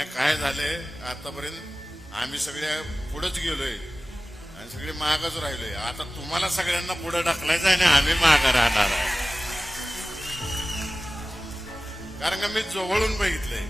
नाही काय झालंय? आतापर्यंत आम्ही सगळे पुढेच गेलोय. आणि सगळे मागच राहिलोय. आता तुम्हाला सगळ्यांना पुढे ढकलायचं आहे ना आम्ही माग राहणार आहे. कारण का मी जवळून बघितलंय.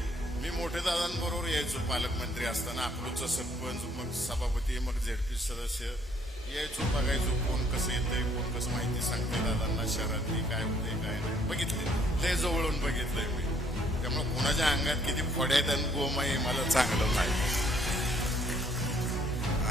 मी मोठे दादांबरोबर यायचो पालकमंत्री असताना. अकलूजचा सरपंच मग सभापती मग झेडपी सदस्य. यायचो बघायचो कोण कसं येतंय कोण कसं माहिती सांगते दादांना शहरातली काय होते काय नाही. बघितले लय जवळून बघितलंय मी. कोणाच्या अंगात किती फोड्यात आणि गोमाई मला चांगलं नाही.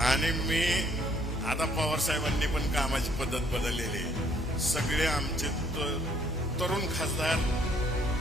आणि मी आता पवार साहेबांनी पण कामाची पद्धत बदललेली आहे. सगळे आमचे तरुण खासदार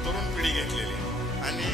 तरुण पिढी घेतलेली आणि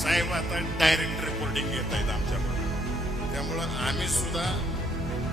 साहेब आता डायरेक्ट रिपोर्टिंग घेत आहेत आमच्याकडून. त्यामुळं आम्ही सुद्धा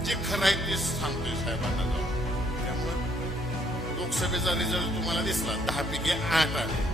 जे खरं आहे ते सांगतोय साहेबांना जाऊन. त्यामुळं लोकसभेचा रिझल्ट तुम्हाला दिसला दहा पैकी आठ आले.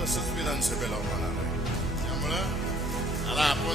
तसंच विधानसभेला होणार.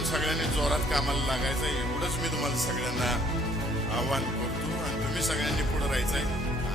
आपण सगळ्यांनी जोरात कामाला लागायचं एवढंच मी तुम्हाला सगळ्यांना आव्हान करतो. आणि तुम्ही सगळ्यांनी पुढे राहायचंय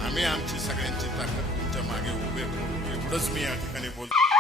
आम्ही आमची सगळ्यांची ताकद तुमच्या मागे उभे करू. एवढंच मी या ठिकाणी बोलतो.